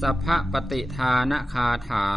สัพพปฏิทานคาถา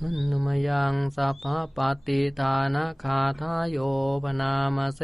มันมยังสัพพปฏิทานคาทายโยปนามเส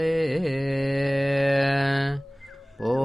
ปุ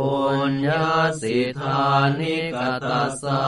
ญญาสิทานิกตัสสะ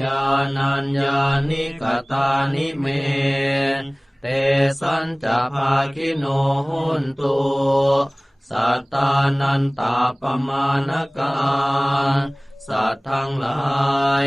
ญาณัญญานิกตานิเม เตสัญจะภาคิโนหุนตุ สัตตานันตาปมาณกาสัตว์ทั้งหลาย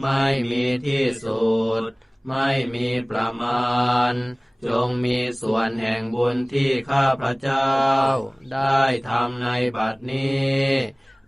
ไม่มีที่สุด ไม่มีประมาณ จงมีส่วนแห่งบุญที่ข้าพระเจ้า ได้ทำในบัดนี้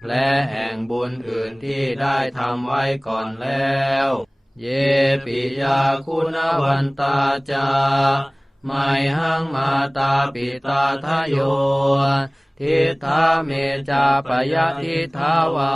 และแห่งบุญอื่นที่ได้ทำไว้ก่อนแล้ว เยปิยาคุณวันตาจา ไม่หังมาตาปิตาทะโย ทิทาเมจาปยะทิทาวา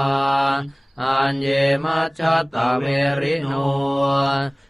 อันเยมัชตตเวริโน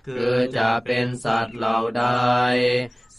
คือจะเป็นสัตว์เหล่าใด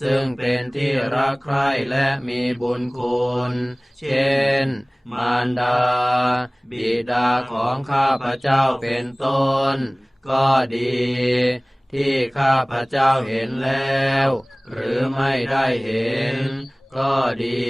ซึ่งเป็นที่รักใคร่และมีบุญคุณ เช่น มารดา บิดาของข้าพระเจ้าเป็นต้น ก็ดี ที่ข้าพระเจ้าเห็นแล้ว หรือไม่ได้เห็น ก็ดี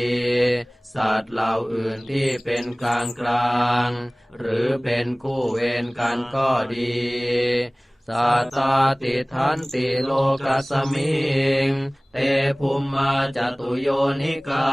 สัตว์เหล่าอื่นที่เป็นกลางกลาง หรือเป็นคู่เวรกันก็ดีสัตตาติทันติโลกัสมิง เตภุมมาจตุโยนิกา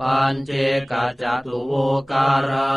ปัญเจกะจตุโวการา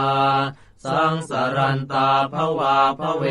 สังสารันตาภวาภเว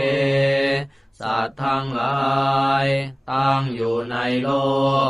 สัตว์ทั้งหลายตั้งอยู่ในโล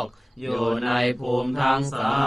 ก อยู่ในภูมิทั้งสา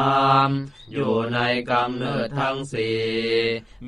ม อยู่ในกำเนิดทั้งสี่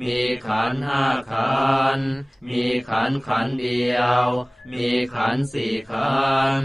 มีขันห้าขัน มีขันขันเดียว มีขันสี่ขัน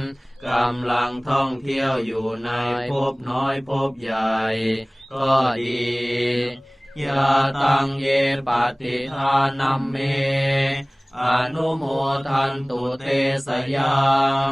กำลังท่องเที่ยวอยู่ในภพน้อยภพใหญ่ ก็ดียาตังเยปฏิทานัมเม อนุโมทันตุเตสยัง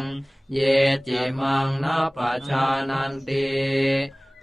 เยจิมังนาปชานันติ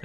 เท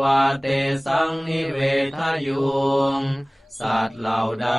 วาเตสังนิเวทยุงสัตว์เหล่าใด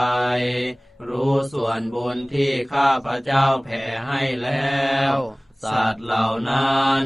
รู้ส่วนบุญที่ข้าพระเจ้าแผ่ให้แล้ว สัตว์เหล่านั้น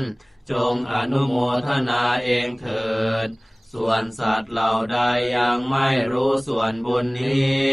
จงอนุโมทนาเองเถิด ส่วนสัตว์เหล่าใดยังไม่รู้ส่วนบุญนี้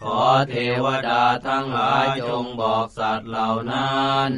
ขอเทวดาทั้งหลายจงบอกสัตว์เหล่านั้น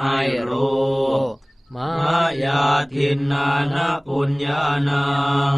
ให้รู้มายาทินนานะปุญญานัง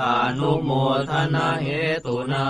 อนุโมทนาเหตุนา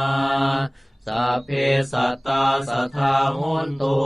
สัพเพสัตตาสัทธาโหนตุ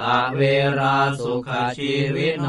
อาเวราสุขชีวิโน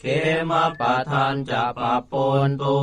เขมปะทันจะปะปนตุ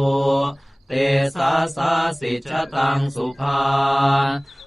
เตสาสาสิจตังสุภา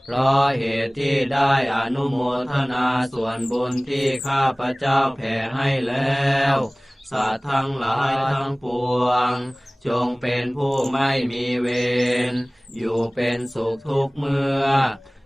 เพราะเหตุที่ได้อนุโมทนาส่วนบุญที่ข้าพระเจ้าแผ่ให้แล้วสัตว์ทั้งหลายทั้งปวง จงเป็นผู้ไม่มีเวร อยู่เป็นสุขทุกเมื่อ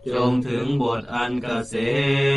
จงถึงบทอันเกษ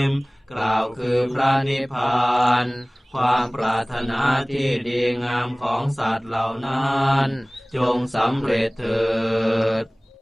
ม กล่าวคือพระนิพพาน ความปรารถนาที่ดีงามของสัตว์เหล่านั้น จงสำเร็จเถิด